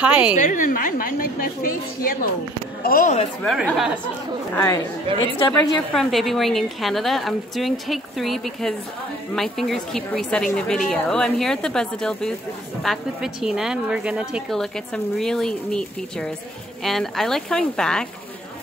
Hi. It's better than mine. Mine made my face yellow. Oh, that's very nice. All right. It's Deborah here from Baby Wearing in Canada. I'm doing take three because my fingers keep resetting the video. I'm here at the Buzzidil booth back with Bettina and we're going to take a look at some really neat features. And I like coming back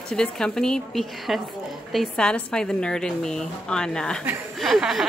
to this company because they satisfy the nerd in me on uh,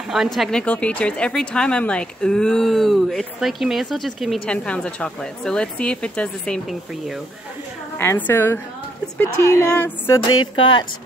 on technical features. Every time I'm like, ooh, it's like you may as well just give me 10 pounds of chocolate. So let's see if it does the same thing for you. And so it's Bettina. So they've got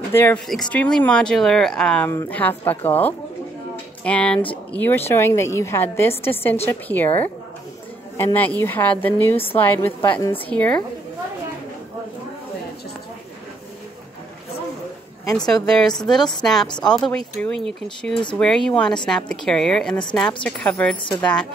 their extremely modular um, half buckle. And you were showing that you had this to cinch up here and that you had the new slide with buttons here. And so there's little snaps all the way through and you can choose where you want to snap the carrier and the snaps are covered so that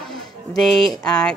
they uh,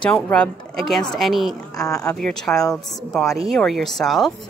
don't rub against any uh, of your child's body or yourself.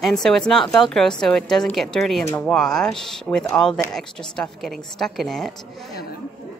And so it's not Velcro, so it doesn't get dirty in the wash with all the extra stuff getting stuck in it.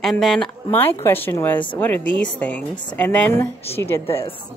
And then my question was, what are these things? And then she did this.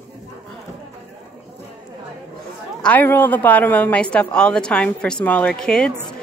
I roll the bottom of my stuff all the time for smaller kids.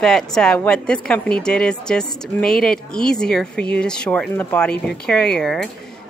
But uh, what this company did is just made it easier for you to shorten the body of your carrier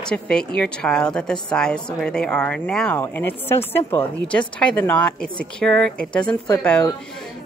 to fit your child at the size where they are now. And it's so simple. You just tie the knot, it's secure, it doesn't flip out.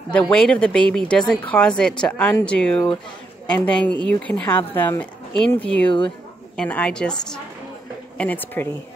The weight of the baby doesn't cause it to undo, and then you can have them in view. And I just, and it's pretty.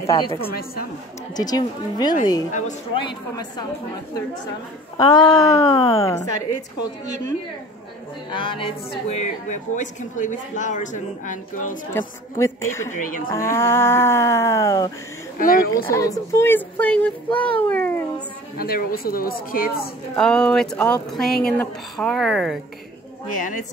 The fabric. for my son. Did you really? I, I, was drawing it for my son, for my third son. Oh. It's called Eden and it's where where boys can play with flowers and, and girls with, with paper dragons. Wow! Look, also, it's boys playing with flowers. And there are also those kids. Oh, it's all playing in the park. Yeah, and it's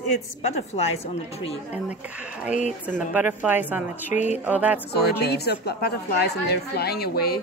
it's butterflies on the tree. And the kites and the butterflies on the tree. Oh, that's gorgeous. So leaves of butterflies and they're flying away.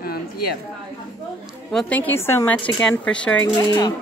And yeah. Well, thank you so much again for showing me